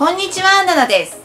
こんにちは、ナナです。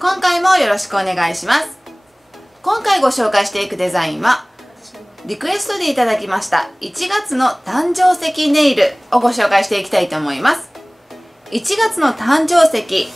今回もよろしくお願いします。今回ご紹介していくデザインは、リクエストでいただきました1月の誕生石ネイルをご紹介していきたいと思います。1月の誕生石、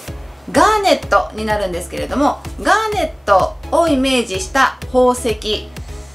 ガーネットになるんですけれども、ガーネットをイメージした宝石、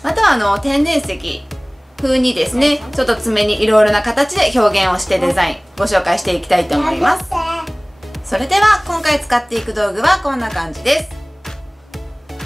またはあの天然石風にですね、ちょっと爪にいろいろな形で表現をしてデザインご紹介していきたいと思います。それでは今回使っていく道具はこんな感じです。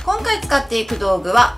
今回使っていく道具は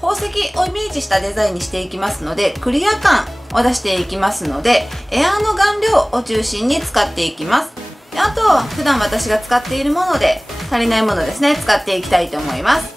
宝石をイメージしたデザインにしていきますのでクリア感を出していきますのでエアーの顔料を中心に使っていきます。であとは普段私が使っているもので足りないものですね使っていきたいと思います。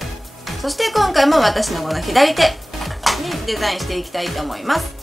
そして今回も私のこの左手にデザインしていきたいと思います。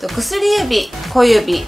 薬指小指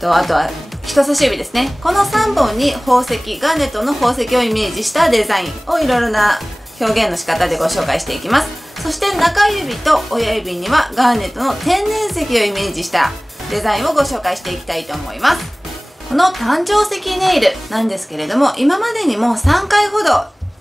とあとは人差し指ですね。この3本に宝石ガーネットの宝石をイメージしたデザインをいろいろな表現の仕方でご紹介していきます。そして中指と親指にはガーネットの天然石をイメージしたデザインをご紹介していきたいと思います。この誕生石ネイルなんですけれども今までにも3回ほど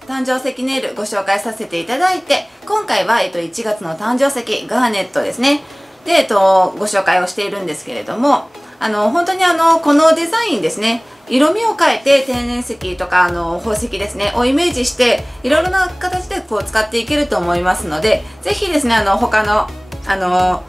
誕生石ネイルご紹介させていただいて今回は、えっと、1月の誕生石ガーネットですね。で、えっと、ご紹介をしているんですけれどもあの本当にあのこのデザインですね。色味を変えて天然石とかあの宝石ですね。をイメージしていろいろな形でこう使っていけると思いますのでぜひですねあの他のあの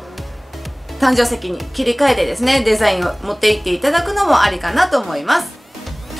誕生石に切り替えてですねデザインを持っていっていただくのもありかなと思います。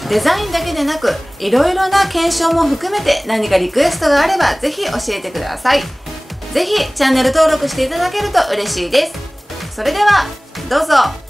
デザインだけでなくいろいろな検証も含めて何かリクエストがあればぜひ教えてください。ぜひチャンネル登録していただけると嬉しいです。それではどうぞ。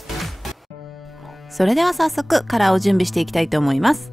それでは早速カラーを準備していきたいと思います。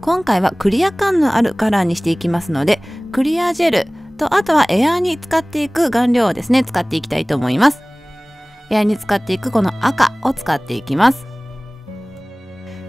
今回はクリア感のあるカラーにしていきますのでクリアジェルとあとはエアーに使っていく顔料をですね使っていきたいと思います。エアーに使っていくこの赤を使っていきます。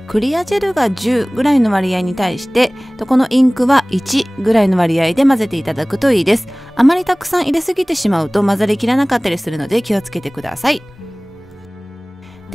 クリアジェルが10ぐらいの割合に対してこのインクは1ぐらいの割合で混ぜていただくといいです。あまりたくさん入れすぎてしまうと混ざりきらなかったりするので気をつけてください。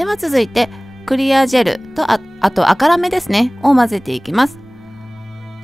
では続いてクリアジェルとああと赤ラメですね。を混ぜていきます。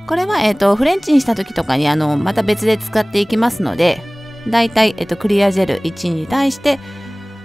これは、えーと、フレンチにした時とかにあのまた別で使っていきますのでだいたい、えーと、クリアジェル1に対して、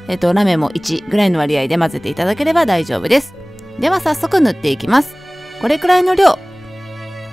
えーと、ラメも1ぐらいの割合で混ぜていただければ大丈夫です。では早速塗っていきます。これくらいの量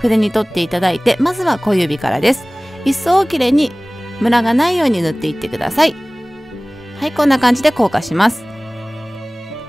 筆に取っていただいてまずは小指からです。一層きれいにムラがないように塗っていってください。はいこんな感じで硬化します。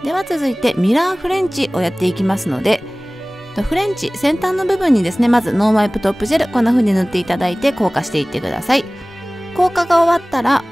では続いてミラーフレンチをやっていきますのでフレンチ先端の部分にですねまずノーワイプトップジェルこんな風に塗っていただいて硬化していってください。硬化が終わったら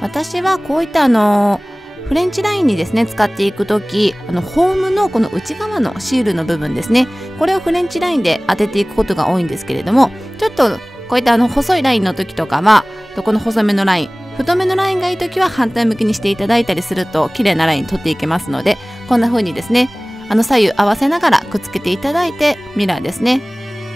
私はこういったあのフレンチラインにですね使っていく時あのホームのこの内側のシールの部分ですねこれをフレンチラインで当てていくことが多いんですけれどもちょっとこういったあの細いラインの時とかはこの細めのライン太めのラインがいい時は反対向きにしていただいたりすると綺麗なライン取っていけますのでこんな風にですねあの左右合わせながらくっつけていただいてミラーですね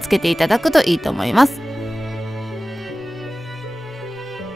つけていただくといいと思います。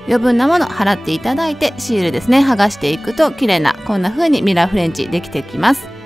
余分なもの払っていただいてシールですね剥がしていくと綺麗なこんな風にミラーフレンチできてきます。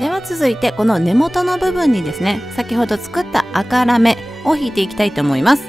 では続いてこの根元の部分にですね先ほど作った赤ラメを引いていきたいと思います。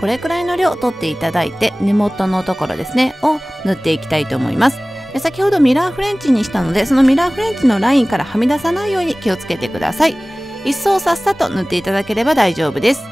これくらいの量を取っていただいて根元のところですねを塗っていきたいと思います。で先ほどミラーフレンチにしたのでそのミラーフレンチのラインからはみ出さないように気をつけてください。一層さっさと塗っていただければ大丈夫です。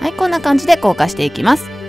はいこんな感じで硬化していきます。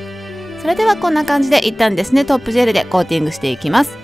それではこんな感じで一旦ですねトップジェルでコーティングしていきます。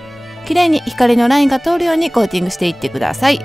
綺麗に光のラインが通るようにコーティングしていってください。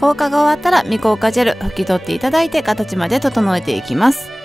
硬化が終わったら未硬化ジェル拭き取っていただいて形まで整えていきます。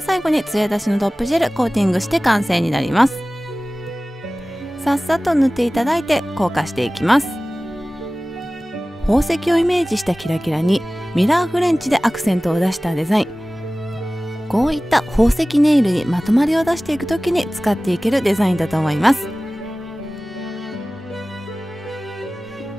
最後に艶出しのトップジェルコーティングして完成になります。さっさと塗っていただいて硬化していきます。宝石をイメージしたキラキラにミラーフレンチでアクセントを出したデザイン。こういった宝石ネイルにまとまりを出していく時に使っていけるデザインだと思います。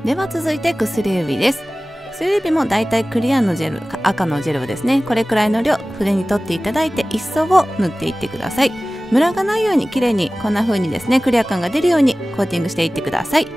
では続いて薬指です。薬指もだいたいクリアのジェル赤のジェルをですねこれくらいの量筆に取っていただいて一層を塗っていってください。ムラがないように綺麗にこんな風にですねクリア感が出るようにコーティングしていってください。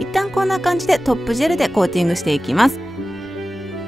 一旦こんな感じでトップジェルでコーティングしていきます。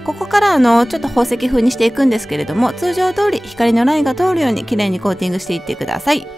ここからあのちょっと宝石風にしていくんですけれども通常通り光のラインが通るように綺麗にコーティングしていってください。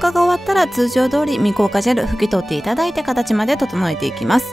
効果が終わったら通常通り未効果ジェル拭き取っていただいて形まで整えていきます。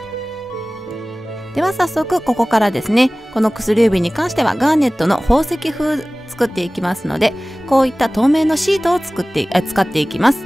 では早速ここからですね。この薬指に関してはガーネットの宝石風作っていきますのでこういった透明のシートを作ってえ使っていきます。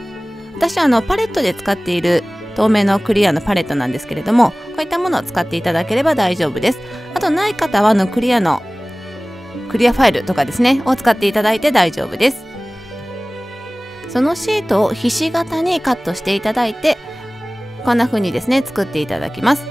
私はあのパレットで使っている透明のクリアのパレットなんですけれどもこういったものを使っていただければ大丈夫です。あとない方はあのクリアのクリアファイルとかですねを使っていただいて大丈夫です。そのシートをひし形にカットしていただいてこんな風にですね作っていただきます。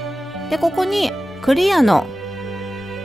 でここにクリアの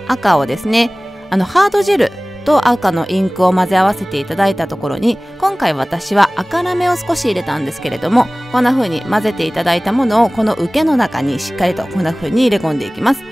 赤をですねあのハードジェルと赤のインクを混ぜ合わせていただいたところに今回私は赤ラメを少し入れたんですけれどもこんな風に混ぜていただいたものをこの受けの中にしっかりとこんな風に入れ込んでいきます。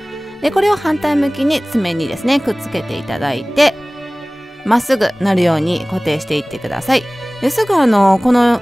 でこれを反対向きに爪にですねくっつけていただいてまっすぐなるように固定していってください。ですぐあのこの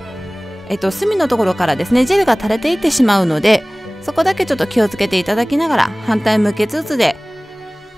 えっと隅のところからですねジェルが垂れていってしまうのでそこだけちょっと気をつけていただきながら反対向けつつで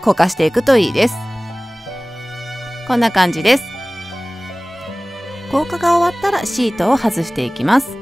硬化していくといいです。こんな感じです。硬化が終わったらシートを外していきます。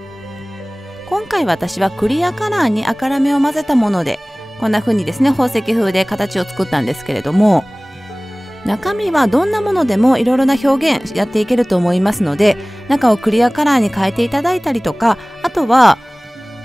今回私はクリアカラーに赤ラメを混ぜたものでこんな風にですね宝石風で形を作ったんですけれども中身はどんなものでもいろいろな表現やっていけると思いますので中をクリアカラーに変えていただいたりとかあとは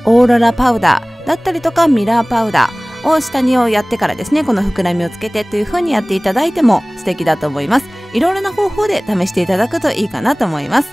オーロラパウダーだったりとかミラーパウダーを下にをやってからですねこの膨らみをつけてという風にやっていただいても素敵だと思います。いろいろな方法で試していただくといいかなと思います。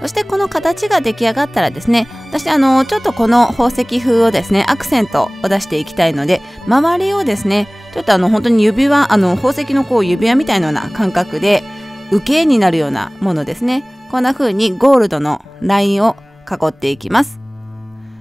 そしてこの形が出来上がったらですね私あのちょっとこの宝石風をですねアクセントを出していきたいので周りをですねちょっとあの本当に指輪あの宝石のこう指輪みたいなような感覚で受けになるようなものですね。こんな風にゴールドのラインを囲っていきます。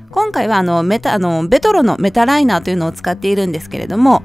今回はあのメタあのベトロのメタライナーというのを使っているんですけれども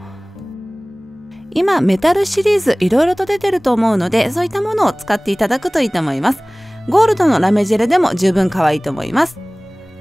今メタルシリーズいろいろと出てると思うのでそういったものを使っていただくといいと思います。ゴールドのラメジェルでも十分可愛いと思います。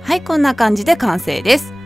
はいこんな感じで完成です。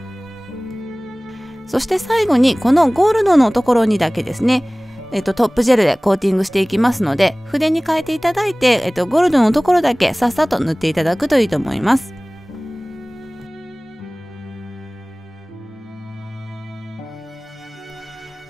そして最後にこのゴールドのところにだけですねえっと、トップジェルでコーティングしていきますので筆に変えていただいて、えっと、ゴールドのところだけさっさと塗っていただくといいと思います。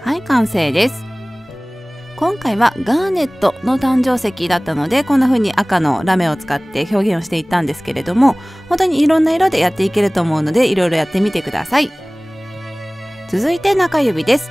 はい完成です。今回はガーネットの誕生石だったのでこんな風に赤のラメを使って表現をしていったんですけれども本当にいろんな色でやっていけると思うのでいろいろやってみてください。続いて中指です。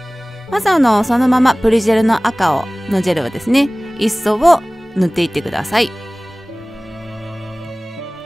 まずあのそのままプリジェルの赤をのジェルをですね一層を塗っていってください。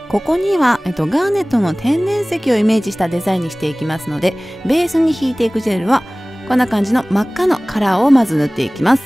ここには、えっと、ガーネットの天然石をイメージしたデザインにしていきますのでベースに引いていくジェルはこんな感じの真っ赤のカラーをまず塗っていきます。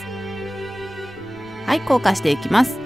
はい硬化していきます。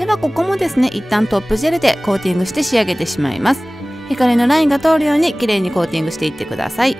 ではここもですね一旦トップジェルでコーティングして仕上げてしまいます。光のラインが通るようにきれいにコーティングしていってください。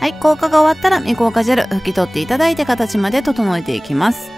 はい硬化が終わったら未硬化ジェル拭き取っていただいて形まで整えていきます。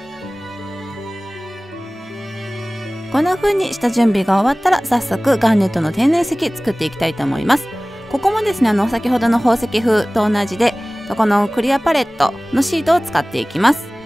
こんな風に下準備が終わったら早速ガーネットの天然石作っていきたいと思います。ここもですねあの先ほどの宝石風と同じでこのクリアパレットのシートを使っていきます。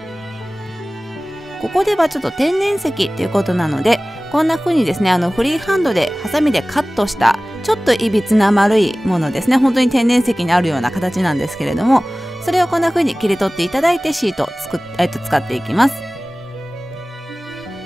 ここではちょっと天然石っていうことなのでこんな風にですねあのフリーハンドでハサミでカットしたちょっといびつな丸いものですね本当に天然石にあるような形なんですけれどもそれをこんな風に切り取っていただいてシートを作っ、えっと、使っていきます。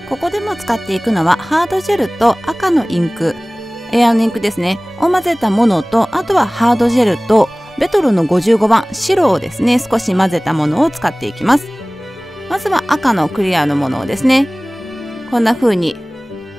ここでも使っていくのはハードジェルと赤のインク。エアのインクですね。を混ぜたものとあとはハードジェルとベトルの55番白をですね少し混ぜたものを使っていきます。まずは赤のクリアのものをですねこんな風に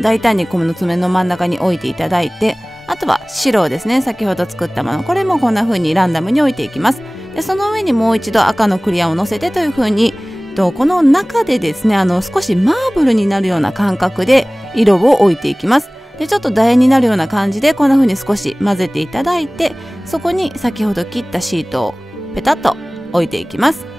大胆にこの爪の真ん中に置いていただいてあとは白をですね先ほど作ったものこれもこんな風にランダムに置いていきます。でその上にもう一度赤のクリアをのせてという風にとこの中でですねあの少しマーブルになるような感覚で色を置いていきます。でちょっと楕円になるような感じでこんな風に少し混ぜていただいてそこに先ほど切ったシートをペタッと置いていきます。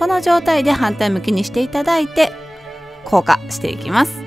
この状態で反対向きにしていただいて硬化していきます。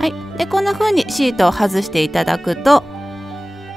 はい。でこんな風にシートを外していただくと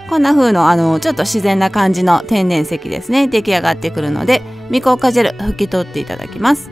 こんな風のあのちょっと自然な感じの天然石ですね出来上がってくるので未硬化ジェル拭き取っていただきます。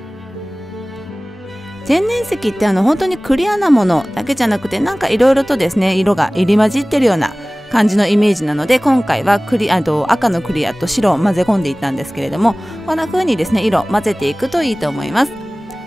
天然石ってあの本当にクリアなものだけじゃなくてなんかいろいろとですね色が入り混じってるような感じのイメージなので今回はクリあと赤のクリアと白を混ぜ込んでいったんですけれどもこんな風にですね色混ぜていくといいと思います。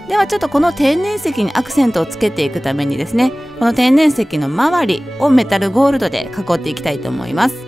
ではちょっとこの天然石にアクセントをつけていくためにですねこの天然石の周りをメタルゴールドで囲っていきたいと思います。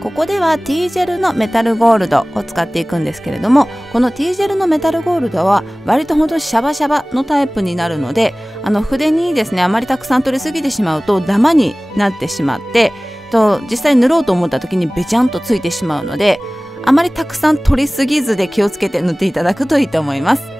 ここでは T ジェルのメタルゴールドを使っていくんですけれどもこの T ジェルのメタルゴールドは割とほんとシャバシャバのタイプになるのであの筆にですねあまりたくさん取りすぎてしまうとダマになってしまってと実際塗ろうと思った時にべちゃんとついてしまうのであまりたくさん取りすぎずで気をつけて塗っていただくといいと思います。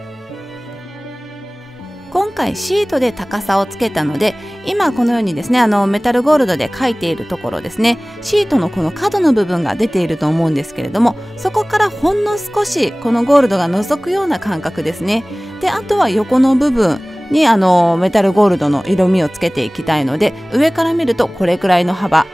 回シートで高さをつけたので今このようにですねあのメタルゴールドで書いているところですね。シートのこの角の部分が出ていると思うんですけれどもそこからほんの少しこのゴールドが覗くような感覚ですね。であとは横の部分にあのメタルゴールドの色味をつけていきたいので上から見るとこれくらいの幅。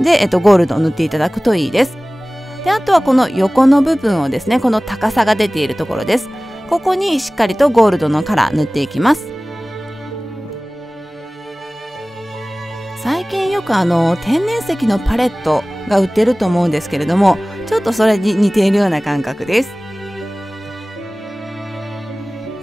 で、えっと、ゴールドを塗っていただくといいです。であとはこの横の部分をですねこの高さが出ているところです。ここにしっかりとゴールドのカラー塗っていきます。よくあの天然石のパレットが売ってると思うんですけれどもちょっとそれに似ているような感覚です。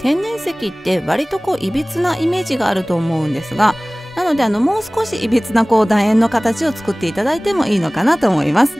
天然石って割とこういびつなイメージがあると思うんですがなのであのもう少しいびつなこう楕円の形を作っていただいてもいいのかなと思います。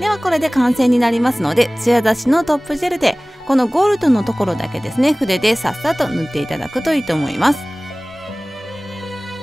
ではこれで完成になりますので艶出しのトップジェルでこのゴールドのところだけですね筆でさっさと塗っていただくといいと思います。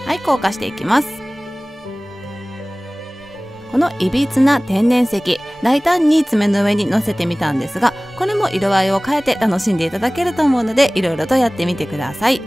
はい硬化していきます。このいびつな天然石大胆に爪の上に乗せてみたんですがこれも色合いを変えて楽しんでいただけると思うのでいろいろとやってみてください。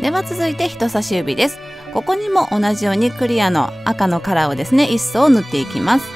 では続いて人差し指です。ここにも同じようにクリアの赤のカラーをですね一層塗っていきます。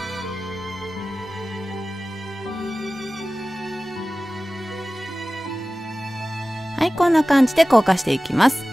はいこんな感じで硬化していきます。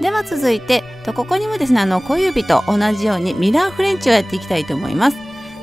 では続いてとここにもですねあの小指と同じようにミラーフレンチをやっていきたいと思います。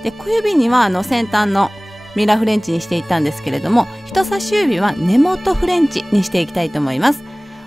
で小指にはあの先端のミラーフレンチにしていったんですけれども人差し指は根元フレンチにしていきたいと思います。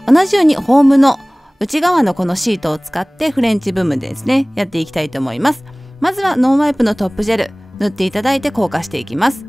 同じようにホームの内側のこのシートを使ってフレンチ部分でですねやっていきたいと思います。まずはノンワイプのトップジェル塗っていただいて硬化していきます。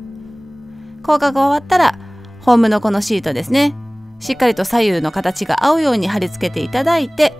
硬化が終わったらホームのこのシートですねしっかりと左右の形が合うように貼り付けていただいて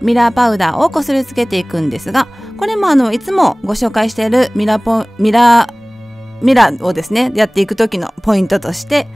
ミラーパウダーをこすりつけていくんですがこれもあのいつもご紹介しているミラポミラーミラーをですねやっていく時のポイントとして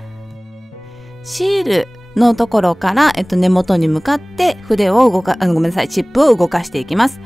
シールのところから、えっと、根元に向かって筆を動かあごめんなさいチップを動かしていきます。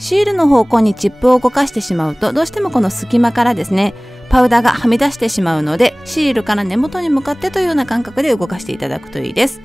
シールの方向にチップを動かしてしまうとどうしてもこの隙間からですねパウダーがはみ出してしまうのでシールから根元に向かってというような感覚で動かしていただくといいです。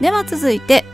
では続いて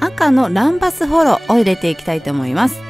赤のランバスフォロを入れていきたいと思います。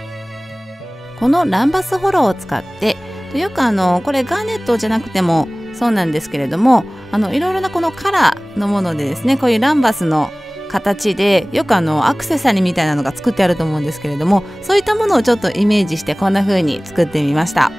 このランバスフォロを使ってよくあのこれガーネットじゃなくてもそうなんですけれどもあのいろいろなこのカラーのものでですねこういうランバスの形でよくあのアクセサリーみたいなのが作ってあると思うんですけれどもそういったものをちょっとイメージしてこんな風に作ってみました。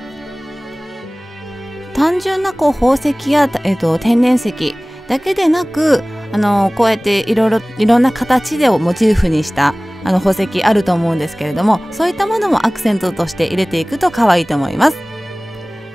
単純なこう宝石や、えーと、天然石だけでなくあのこうやっていろいろいろんな形でをモチーフにしたあの宝石あると思うんですけれどもそういったものもアクセントとして入れていくと可愛いと思います。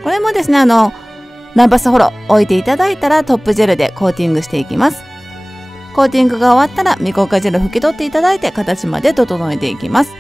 これもですねあのランバスフォロ置いていただいたらトップジェルでコーティングしていきます。コーティングが終わったら未硬化ジェルを拭き取っていただいて形まで整えていきます。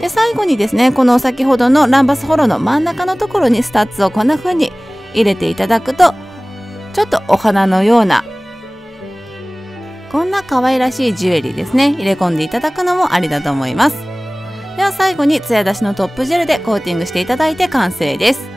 で最後にですねこの先ほどのランバスホロの真ん中のところにスタッズをこんな風に入れていただくとちょっとお花のようなこんな可愛らしいジュエリーですね入れ込んでいただくのもありだと思います。では最後に艶出しのトップジェルでコーティングしていただいて完成です。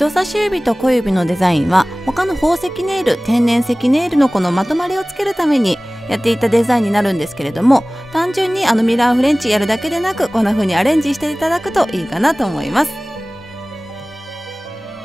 人差し指と小指のデザインは他の宝石ネイル天然石ネイルのこのまとまりをつけるためにやっていたデザインになるんですけれども単純にあのミラーフレンチやるだけでなくこんな風にアレンジしていただくといいかなと思います。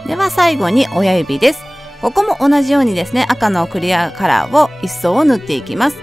では最後に親指です。ここも同じようにですね赤のクリアカラーを一層を塗っていきます。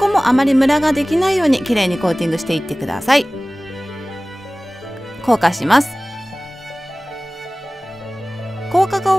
ここもあまりムラができないように綺麗にコーティングしていってください。硬化します。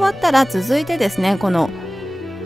わったら続いてですねこの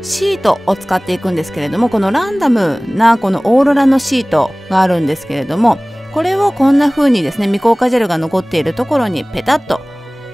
シートを使っていくんですけれどもこのランダムなこのオーロラのシートがあるんですけれどもこれをこんな風にですね未硬化ジェルが残っているところにペタッと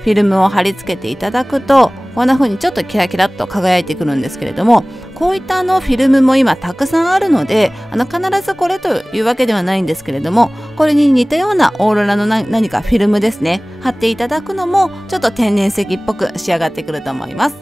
フィルムを貼り付けていただくとこんな風にちょっとキラキラっと輝いてくるんですけれどもこういったあのフィルムも今たくさんあるのであの必ずこれというわけではないんですけれどもこれに似たようなオーロラの何かフィルムですね貼っていただくのもちょっと天然石っぽく仕上がってくると思います。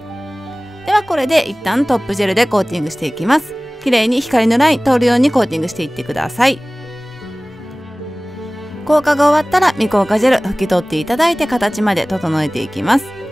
ではこれで一旦トップジェルでコーティングしていきます。綺麗に光のライン通るようにコーティングしていってください。効果が終わったら未硬化ジェル拭き取っていただいて形まで整えていきます。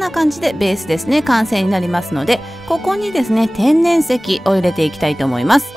んな感じでベースですね。完成になりますのでここにですね天然石を入れていきたいと思います。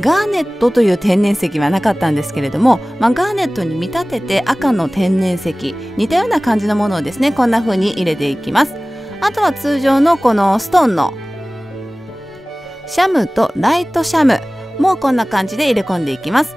ガーネットという天然石はなかったんですけれども、まあ、ガーネットに見立てて赤の天然石似たような感じのものをですねこんな風に入れていきます。あとは通常のこのストーンのシャムとライトシャムもこんな感じで入れ込んでいきます。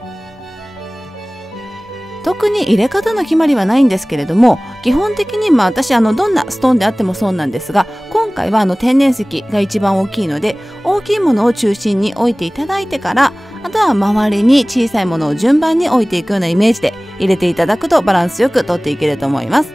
特に入れ方の決まりはないんですけれども基本的にまあ私あのどんなストーンであってもそうなんですが今回はあの天然石が一番大きいので大きいものを中心に置いていただいてからあとは周りに小さいものを順番に置いていくようなイメージで入れていただくとバランスよく取っていけると思います。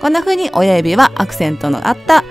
こんな風に親指はアクセントのあった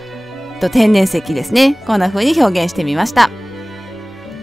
天然石ですね。こんな風に表現してみました。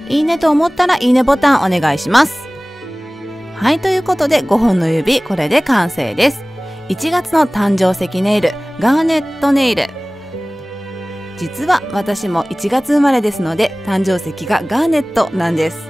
いいねと思ったらいいねボタンお願いします。はいということで5本の指これで完成です。1月の誕生石ネイルガーネットネイル。実は私も1月生まれですので誕生石がガーネットなんです。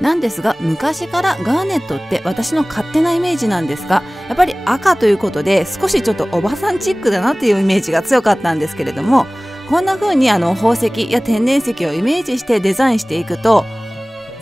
なんですが昔からガーネットって私の勝手なイメージなんですがやっぱり赤ということで少しちょっとおばさんチックだなっていうイメージが強かったんですけれどもこんな風にあの宝石や天然石をイメージしてデザインしていくと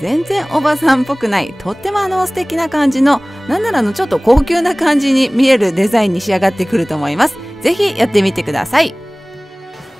全然おばさんっぽくない。とってもあの素敵な感じのなんならのちょっと高級な感じに見えるデザインに仕上がってくると思います。ぜひやってみてください。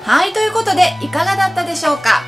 はいということでいかがだったでしょうか？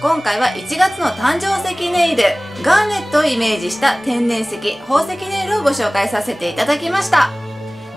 今回は1月の誕生石ネイルガーネットをイメージした天然石宝石ネイルをご紹介させていただきました。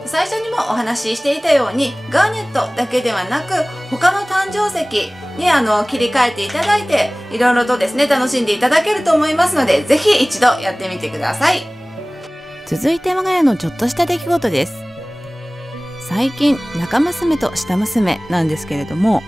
最初にもお話ししていたようにガーネットだけではなく他の誕生石にあの切り替えていただいていろいろとですね楽しんでいただけると思いますのでぜひ一度やってみてください。続いて我が家のちょっとした出来事です。最近中娘と下娘なんですけれども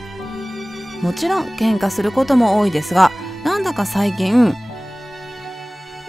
もちろん喧嘩することも多いですがなんだか最近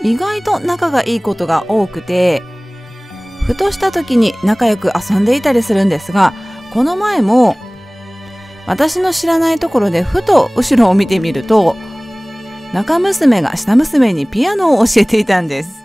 意外と仲がいいことが多くてふとした時に仲良く遊んでいたりするんですがこの前も私の知らないところでふと後ろを見てみると中娘が下娘にピアノを教えていたんです。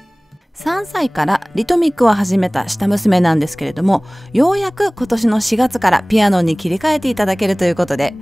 3歳からリトミックを始めた下娘なんですけれどもようやく今年の4月からピアノに切り替えていただけるということで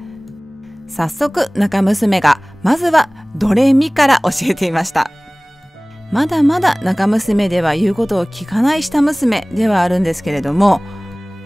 早速中娘がまずはドレミから教えていました。まだまだ中娘では言うことを聞かない下娘ではあるんですけれども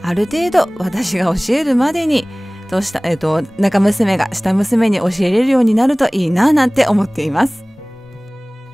ある程度私が教えるまでにとした、えーと、中娘が下娘に教えれるようになるといいななんて思っています。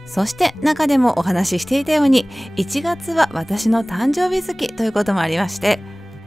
そして中でもお話ししていたように1月は私の誕生日月ということもありまして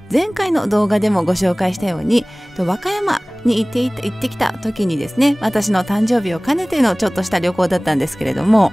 前回の動画でもご紹介したように和歌山に行って行ってきた時にですね私の誕生日を兼ねてのちょっとした旅行だったんですけれども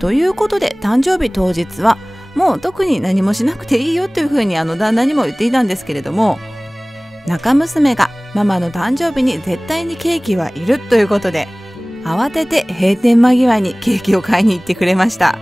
ということで誕生日当日はもう特に何もしなくていいよというふうにあの旦那にも言っていたんですけれども中娘がママの誕生日に絶対にケーキはいるということで慌てて閉店間際にケーキを買いに行ってくれました。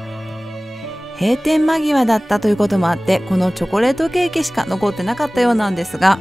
閉店間際だったということもあってこのチョコレートケーキしか残ってなかったようなんですが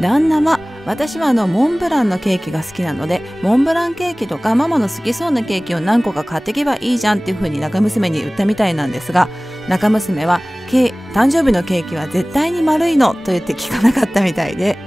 旦那は私はあのモンブランのケーキが好きなのでモンブランケーキとかママの好きそうなケーキを何個か買っていけばいいじゃんっていう風に中娘に言ったみたいなんですが中娘は誕生日のケーキは絶対に丸いのと言って聞かなかったみたいで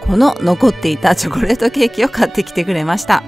この残っていたチョコレートケーキを買ってきてくれました。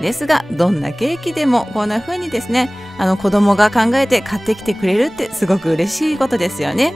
ですがどんなケーキでもこんな風にですねあの子供が考えて買ってきてくれるってすごく嬉しいことですよね。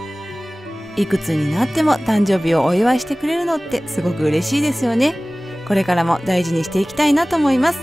いくつになっても誕生日をお祝いしてくれるのってすごく嬉しいですよね。これからも大事にしていきたいなと思います。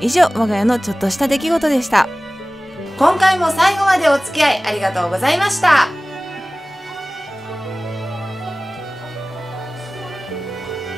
以上我が家のちょっとした出来事でした。今回も最後までお付き合いありがとうございました。